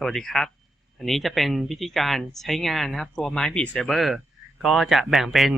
สวัสดีครับ อันนี้จะเป็นวิธีการใช้งานนะครับตัวไม้บีดเซเบอร์ก็จะแบ่งเป็น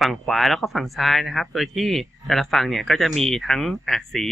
ฝั่งขวาแล้วก็ฝั่งซ้ายนะครับ โดยที่แต่ละฝั่งเนี่ยก็จะมีทั้งอะสี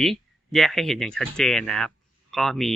แยกให้เห็นอย่างชัดเจนนะครับ ก็มี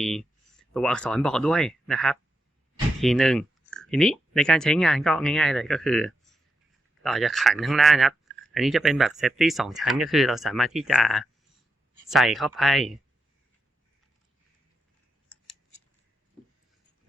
ตัวอักษรบอกด้วยนะครับ ทีหนึ่งทีนี้ในการใช้งานก็ง่าย ๆ เลยก็คือ เราจะขันข้างล่างนะครับ อันนี้จะเป็นแบบเซฟตี้สองชั้นก็คือเราสามารถที่จะใส่เข้าไป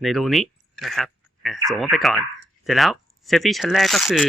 ในรูนี้นะครับอะสวมเข้าไปก่อน เสร็จแล้วเซฟตี้ชั้นแรกก็คือ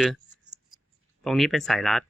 ตรงนี้เป็นสายรัด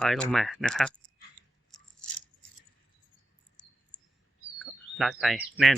ร้อยลงมานะครับ รัดไปแน่น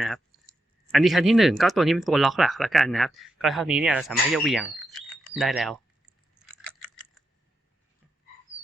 นะครับ อันนี้ชั้นที่หนึ่งก็ตัวนี้เป็นตัวล็อกหลักแล้วกันนะครับ ก็เท่านี้เนี่ยเราสามารถจะเวี่ยงได้แล้ว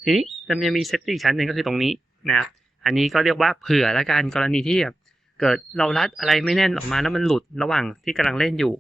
ทีนี้จะมีเซฟตี้อีกชั้นหนึ่งก็คือตรงนี้นะครับอันนี้ก็เรียกว่าเผื่อละกันกรณีที่แบบเกิดเรารัดอะไรไม่แน่นออกมาแล้วมันหลุดระหว่างที่กำลังเล่นอยู่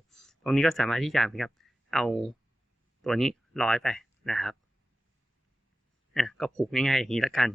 ตรงนี้ก็สามารถที่จะเหมือนกับเอาตัวนี้ร้อยไปนะครับอะก็ผูกง่ายๆอย่างนี้ละกัน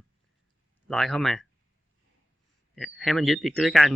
ร้อยเข้ามา ให้มันยึดติดด้วยกัน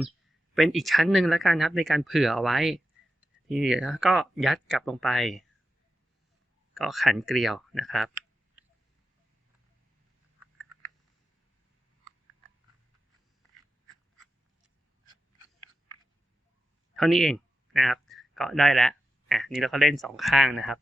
เป็นอีกชั้นหนึ่งแล้วกันครับในการเผื่อเอาไว้ ทีนี้ก็ยัดกลับลงไป ก็ขันเกลียวนะครับ เท่านี้เองนะครับ ก็ได้แล้วอะนี่เราก็เล่นสองข้างนะครับ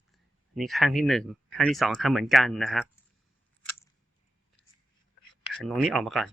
นี่ข้างที่หนึ่งข้างที่สองทำเหมือนกันนะครับหันตรงนี้ออกมาก่อน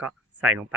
ก็ใส่ลงไป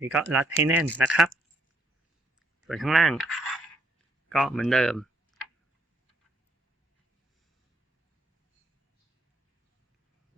นี่ก็รัดให้แน่นนะครับ ส่วนข้างล่าง ก็เหมือนเดิม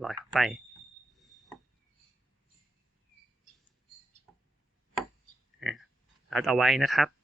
ลอยเข้าไปอะรัดเอาไว้นะครับ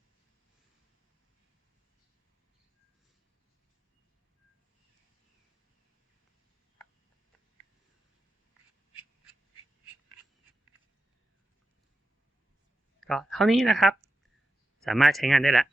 ก็เท่านี้นะครับ สามารถใช้งานได้แล้ว